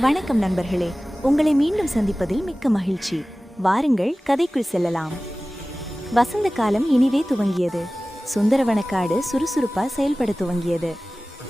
வணக்கம் நண்பர்களே. உங்களை மீண்டும் சந்திப்பதில் மிக்க மகிழ்ச்சி. வாருங்கள் கதைக்குள் செல்லலாம். வசந்த காலம் இனிதே துவங்கியது. சுந்தரவனக்காடு சுறுசுறுப்பா செயல்பட துவங்கியது.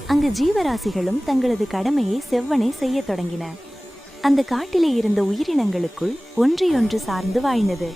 அங்கு ஜீவராசிகளும் தங்களது கடமையை செவ்வனே செய்யத் தொடங்கின. அந்த காட்டிலே இருந்த உயிரினங்களுக்குள் ஒன்றையொன்று சார்ந்து வாழ்ந்தது.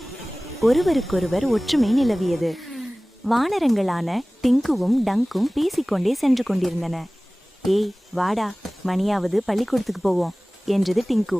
ஒருவருக்கொருவர் ஒற்றுமை நிலவியது. வானரங்களான டிங்குவும் டங்கும் பேசிக்கொண்டே சென்று கொண்டிருந்தன. ஏய் வாடா மணியாவது பள்ளிக்கூடத்துக்கு போவோம் என்றது டிங்கு.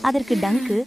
அதற்கு டங்கு.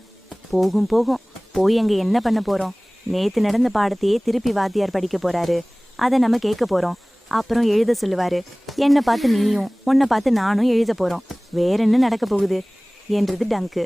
போகும் போகும். போய் அங்க என்ன பண்ண போறோம்? நேத்து நடந்த பாடத்தையே திருப்பி வாத்தியார் படிக்க போறாரு. அதை நம்ம கேட்க போறோம். அப்புறம் எழுத சொல்லுவாரு. என்னை பார்த்து நீயும் உன்னை பார்த்து நானும் எழுத போறோம். வேற என்ன நடக்க போகுது? என்றது டங்கு.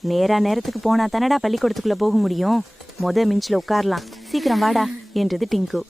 நேரா நேரத்துக்கு போனா தானடா பள்ளிக்கூடத்துக்குள்ள போக முடியும்? மொத மிஞ்சில் உட்காரலாம். சீக்கிரம் வாடா என்றது டிங்கு.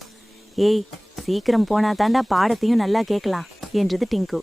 ஏய் சீக்கிரம் போனா தாண்டா பாடத்தையும் நல்லா கேட்கலாம் என்றது டிங்கு.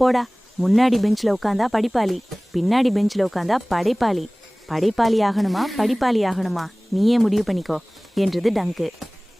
போடா. முன்னாடி பெஞ்சில் உட்காந்தா படிப்பாளி பின்னாடி பெஞ்சில் உட்காந்தா படைப்பாளி. படைப்பாளி ஆகணுமா படிப்பாளி ஆகணுமா? நீயே முடிவு பண்ணிக்கோ என்றது டங்கு.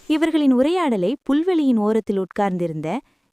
இவர்களின் உரையாடலை புல்வெளியின் ஓரத்தில் உட்கார்ந்திருந்த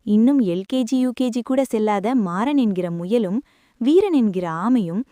இன்னும் எல்கேஜி யூகேஜி கூட செல்லாத மாறன் என்கிற முயலும் வீரன் என்கிற ஆமையும்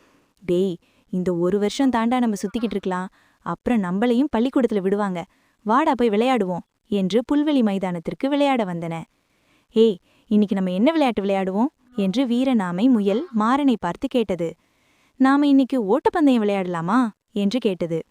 டேய் இந்த ஒரு வருஷம் தாண்டா நம்ம சுத்திக்கிட்டு இருக்கலாம். அப்புறம் நம்மளையும் பள்ளிக்கூடத்துல விடுவாங்க. வாடா போய் விளையாடுவோம் என்று புல்வெளி மைதானத்திற்கு விளையாட வந்தன. ஏய் இன்னைக்கு நம்ம என்ன விளையாட்டு விளையாடுவோம்? என்று வீரநாமை முயல் மாறனை பார்த்து கேட்டது. நாம இன்னைக்கு ஓட்டப்பந்தயம் விளையாடலாமா? என்று கேட்டது.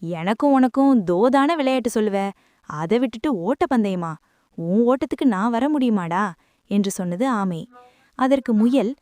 எனக்கும் உனக்கும் தோதான விளையாட்டு சொல்லுவ. அதை விட்டுட்டு ஓட்டப்பந்தயமா? உன் ஓட்டத்துக்கு நான் வர முடியுமாடா? என்று சொன்னது ஆமை. அதற்கு முயல்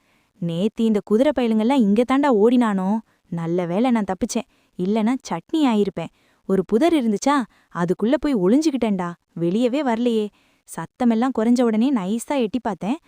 நேத்தி இந்த குதிரை பயலுங்கெல்லாம் இங்க தாண்டா ஓடினானோ? நல்ல வேலை நான் தப்பிச்சேன். இல்லனா சட்னி ஆயிருப்பேன். ஒரு புதர் இருந்துச்சா அதுக்குள்ள போய் ஒளிஞ்சுக்கிட்டேன்டா. வெளியவே வரலையே. சத்தமெல்லாம் குறைஞ்ச உடனே நைஸா எட்டி பார்த்தேன்.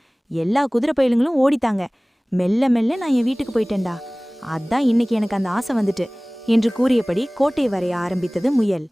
எல்லா குதிரை பயிலுங்களும் ஓடித்தாங்க மெல்ல மெல்ல நான் என் வீட்டுக்கு போயிட்டேன்டா. அதான் இன்னைக்கு எனக்கு அந்த ஆசை வந்துட்டு என்று கூறியபடி கோட்டை வரைய ஆரம்பித்தது முயல்.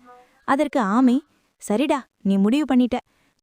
அதற்கு ஆமை சரிடா நீ முடிவு பண்ணிட்ட.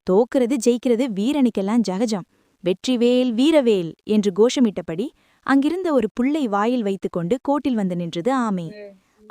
தோக்குறது ஜெயிக்கிறது வீரனுக்கெல்லாம் ஜகஜம். வெற்றிவேல் வீரவேல் என்று கோஷமிட்டபடி அங்கிருந்த ஒரு புள்ளை வாயில் வைத்துக்கொண்டு கோட்டில் வந்து நின்றது ஆமை.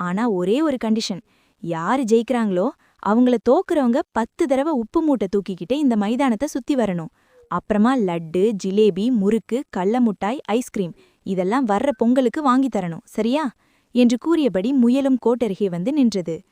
ஆனா ஒரே ஒரு கண்டிஷன் யாரு ஜெயிக்கிறாங்களோ அவங்கள தோக்குறவங்க பத்து தடவை உப்பு மூட்டை தூக்கிக்கிட்டே இந்த மைதானத்தை சுத்தி வரணும். அப்புறமா லட்டு ஜிலேபி முறுக்கு கள்ள முட்டாய் ஐஸ்கிரீம் இதெல்லாம் வர்ற பொங்கலுக்கு வாங்கி தரணும். சரியா? என்று கூறியபடி முயலும் கோட்டருகே வந்து நின்றது.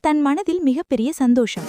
தன் மனதில் மிகப்பெரிய சந்தோஷம்.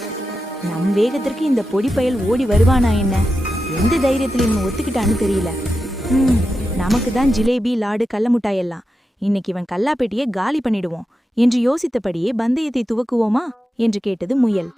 நம் வேகத்திற்கு இந்த பொடிப்பயல் ஓடி வருவானா என்ன? எந்த தைரியத்தில் இவன் ஒத்துக்கிட்டான்னு தெரியல. ம் நமக்கு தான் ஜிலேபி லாடு கள்ள முட்டாய் எல்லாம். இன்னைக்கு இவன் கல்லாப்பேட்டியை காலி பண்ணிடுவோம் என்று யோசித்தபடியே பந்தயத்தை துவக்குவோமா? என்று கேட்டது முயல்.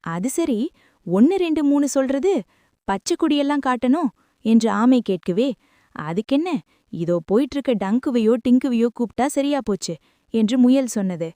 அது சரி ஒன்னு ரெண்டு மூணு சொல்றது? பச்சை குடியெல்லாம் காட்டணும்? என்று ஆமை கேட்கவே அதுக்கென்ன? இதோ போயிட்டிருக்க டங்குவையோ டிங்குவையோ கூப்பிட்டா சரியா போச்சு என்று முயல் சொன்னது.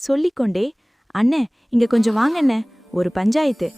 சொல்லிக்கொண்டே அண்ணே இங்க கொஞ்சம் வாங்கண்ண ஒரு பஞ்சாயத்து.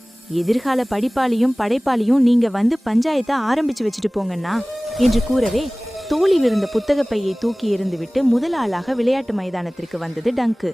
எதிர்கால படிப்பாளியும் படைப்பாளியும் நீங்க வந்து பஞ்சாயத்தை ஆரம்பிச்சு வச்சுட்டு போங்கண்ணா என்று கூறவே தோழி விருந்த புத்தகப்பையை தூக்கி இருந்துவிட்டு முதல் ஆளாக விளையாட்டு மைதானத்திற்கு வந்தது டங்கு.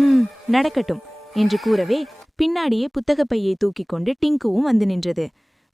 ம் நடக்கட்டும் என்று கூறவே பின்னாடியே புத்தகப்பையை தூக்கிக் கொண்டு டிங்குவும் வந்து நின்றது.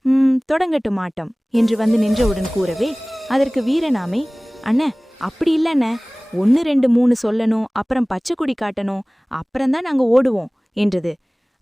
ம் தொடங்கட்டும் ஆட்டம் என்று வந்து நின்றவுடன் கூறவே அதற்கு வீரனாமை அண்ண அப்படி இல்லைண்ண ஒன்று ரெண்டு மூணு சொல்லணும் அப்புறம் பச்சை கொடி காட்டணும் அப்புறம்தான் நாங்க ஓடுவோம் என்றது.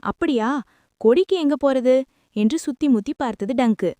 அப்படியா? கொடிக்கு எங்க போறது? என்று சுத்தி முத்தி பார்த்தது டங்கு.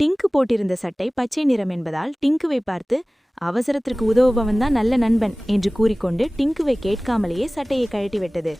டிங்கு போட்டிருந்த சட்டை பச்சை நிறம் என்பதால் டிங்குவை பார்த்து அவசரத்திற்கு உதவுபவன் தான் நல்ல நண்பன் என்று கூறிக்கொண்டு டிங்குவை கேட்காமலேயே சட்டையை கழட்டி விட்டது.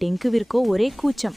டிங்குவிற்கோ ஒரே கூச்சம்.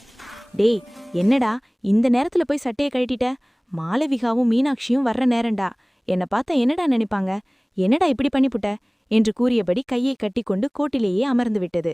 டேய் என்னடா இந்த நேரத்துல போய் சட்டையை கழட்டிட்ட மாலவிகாவும் மீனாட்சியும் வர்ற நேரண்டா என்னை பார்த்தா என்னடா நினைப்பாங்க? என்னடா இப்படி பண்ணிப்புட்ட? என்று கூறியபடி கையை கட்டிக்கொண்டு கோட்டிலேயே அமர்ந்து விட்டது.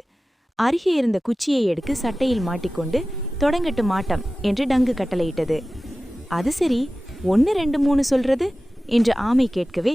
அருகே இருந்த குச்சியை எடுத்து சட்டையில் மாட்டிக்கொண்டு தொடங்கட்டு மாட்டம் என்று டங்கு கட்டளையிட்டது. அது சரி ஒன்னு ரெண்டு மூணு சொல்றது? என்று ஆமை கேட்கவே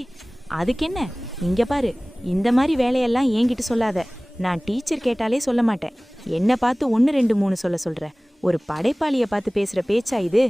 அதுக்கென்ன? இங்க பாரு இந்த மாதிரி வேலையெல்லாம் ஏங்கிட்டு சொல்லாத. நான் டீச்சர் கேட்டாலே சொல்ல மாட்டேன். என்ன பார்த்து ஒன்னு ரெண்டு மூணு சொல்ல சொல்கிறேன் ஒரு படைப்பாளிய பார்த்து பேசுற பேச்சா இது?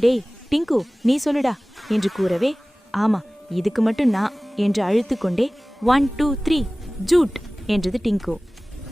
டேய் டிங்கு நீ சொல்லுடா என்று கூறவே ஆமா இதுக்கு மட்டும் நான் என்று அழுத்துக்கொண்டே ஒன் டூ த்ரீ ஜூட் என்றது டிங்கு.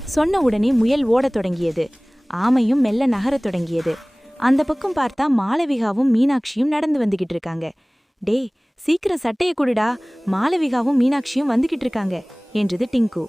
சொன்ன உடனே முயல் ஓடத் தொடங்கியது. ஆமையும் மெல்ல நகரத் தொடங்கியது. அந்த பக்கம் பார்த்தா மாளவிகாவும் மீனாட்சியும் நடந்து வந்துகிட்டு இருக்காங்க. டேய் சீக்கிரம் சட்டையை கொடுடா மாளவிகாவும் மீனாட்சியும் வந்துகிட்டு இருக்காங்க என்றது டிங்கு.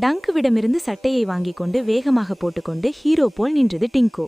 டங்குவிடமிருந்து சட்டையை வாங்கி கொண்டு வேகமாக போட்டுக்கொண்டு ஹீரோ போல் நின்றது டிங்கு.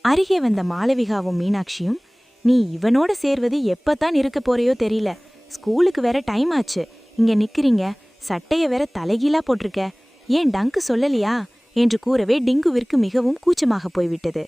அருகே வந்த மாளவிகாவும் மீனாட்சியும் நீ இவனோட சேர்வது எப்பத்தான் இருக்க போறையோ தெரியல. ஸ்கூலுக்கு வேற டைம் ஆச்சு. இங்க நிக்கிறீங்க. சட்டைய வேற தலைகீழா போட்டிருக்க. ஏன் டங்கு சொல்லலையா? என்று கூறவே டிங்குவிற்கு மிகவும் கூச்சமாக போய்விட்டது.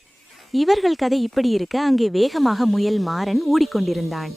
இவர்கள் கதை இப்படி இருக்க அங்கே வேகமாக முயல் மாறன் ஓடிக்கொண்டிருந்தான்.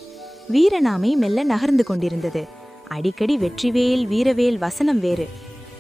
வீரநாமை மெல்ல நகர்ந்து கொண்டிருந்தது. அடிக்கடி வெற்றிவேல் வீரவேல் வசனம் வேறு.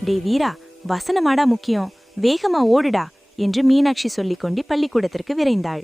டே வீரா வசனமாடா முக்கியம். வேகமா ஓடுடா என்று மீனாட்சி சொல்லிக்கொண்டு பள்ளிக்கூடத்திற்கு விரைந்தாள்.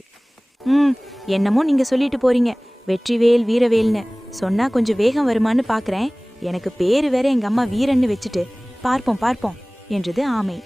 ம் என்னமோ நீங்க சொல்லிட்டு போறீங்க. வெற்றிவேல் வீரவேல்னு சொன்னா கொஞ்சம் வேகம் வருமான்னு பாக்குறேன். எனக்கு பேரு வேற எங்க அம்மா வீரன்னு வச்சுட்டு. பார்ப்போம் பார்ப்போம் என்றது ஆமை.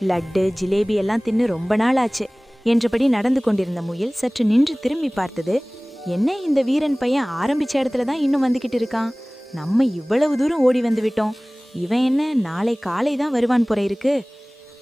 லட்டு ஜிலேபி எல்லாம் தின்னு ரொம்ப நாள் ஆச்சு என்றபடி நடந்து கொண்டிருந்த முயல் சற்று நின்று திரும்பி பார்த்தது என்ன இந்த வீரன் பையன் ஆரம்பிச்ச இடத்துல தான் இன்னும் வந்துகிட்டு இருக்கான்? நம்ம இவ்வளவு தூரம் ஓடி வந்து விட்டோம். இவன் என்ன நாளை காலை தான் வருவான் போற இருக்கு?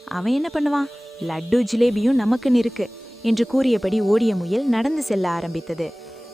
அவன் என்ன பண்ணுவான்? லட்டு ஜிலேபியும் நமக்குன்னு இருக்கு என்று கூறியபடி ஓடிய முயல் நடந்து செல்ல ஆரம்பித்தது.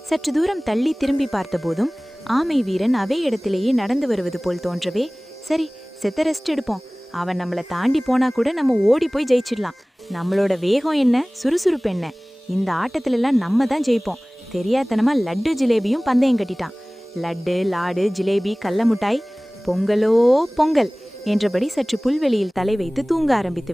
சற்று தூரம் தள்ளி திரும்பி பார்த்தபோதும் ஆமை வீரன் அவே இடத்திலேயே நடந்து வருவது போல் தோன்றவே சரி செத்த ரெஸ்ட் எடுப்போம். அவன் நம்மளை தாண்டி போனா கூட நம்ம ஓடி போய் ஜெயிச்சிடலாம். நம்மளோட வேகம் என்ன சுறுசுறுப்பு என்ன? இந்த ஆட்டத்திலெல்லாம் நம்ம தான் ஜெயிப்போம். தெரியாதனமா லட்டு ஜிலேபியும் பந்தயம் கட்டிட்டான். லட்டு லாடு ஜிலேபி கல்ல முட்டாய் பொங்கலோ பொங்கல் என்றபடி சற்று புல்வெளியில் தலை வைத்து தூங்க ஆரம்பித்து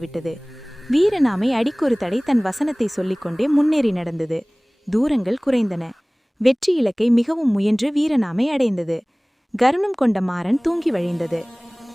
விட்டது. வீரநாமை அடிக்கொரு தடை தன் வசனத்தை சொல்லிக்கொண்டே முன்னேறி நடந்தது. தூரங்கள் குறைந்தன. வெற்றி இலக்கை மிகவும் முயன்று வீரநாமை அடைந்தது. கருணம் கொண்ட மாறன் தூங்கி வழிந்தது.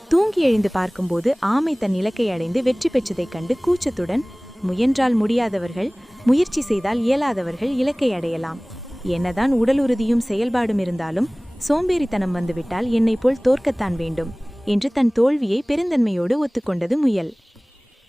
தூங்கி எழுந்து பார்க்கும்போது ஆமை தன் இலக்கை அடைந்து வெற்றி பெற்றதைக் கண்டு கூச்சத்துடன் முயன்றால் முடியாதவர்கள் முயற்சி செய்தால் இயலாதவர்கள் இலக்கை அடையலாம். என்னதான் உடல் உறுதியும் செயல்பாடும் இருந்தாலும் சோம்பேறித்தனம் வந்துவிட்டால் என்னை போல் தோற்கத்தான் வேண்டும் என்று தன் தோல்வியை பெருந்தன்மையோடு ஒத்துக்கொண்டது முயல்.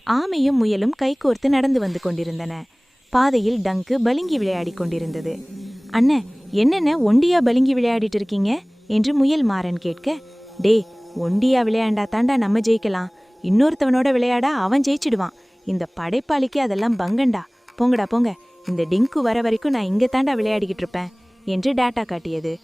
ஆமையும் முயலும் கைகோர்த்து நடந்து வந்து கொண்டிருந்தன. பாதையில் டங்கு பளிங்கி விளையாடிக் கொண்டிருந்தது. அண்ண என்னென்ன ஒண்டியா பளிங்கி விளையாடிட்டு இருக்கீங்க? என்று முயல் மாறன் கேட்க டே ஒண்டியா விளையாண்டா தாண்டா நம்ம ஜெயிக்கலாம். இன்னொருத்தவனோட விளையாடா அவன் ஜெயிச்சிடுவான். இந்த படைப்பாளிக்கு அதெல்லாம் பங்கண்டா. போங்கடா போங்க. இந்த டிங்கு வர வரைக்கும் நான் இங்கே தாண்டா விளையாடிக்கிட்டு இருப்பேன் என்று டேட்டா காட்டியது.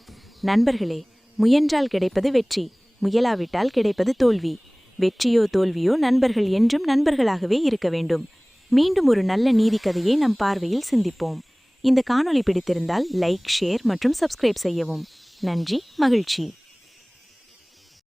நண்பர்களே முயன்றால் கிடைப்பது வெற்றி முயலாவிட்டால் கிடைப்பது தோல்வி. வெற்றியோ தோல்வியோ நண்பர்கள் என்றும் நண்பர்களாகவே இருக்க வேண்டும். மீண்டும் ஒரு நல்ல நீதி கதையை நம் பார்வையில் சிந்திப்போம். இந்த காணொளி பிடித்திருந்தால் லைக் ஷேர் மற்றும் சப்ஸ்கிரைப் செய்யவும். நன்றி மகிழ்ச்சி.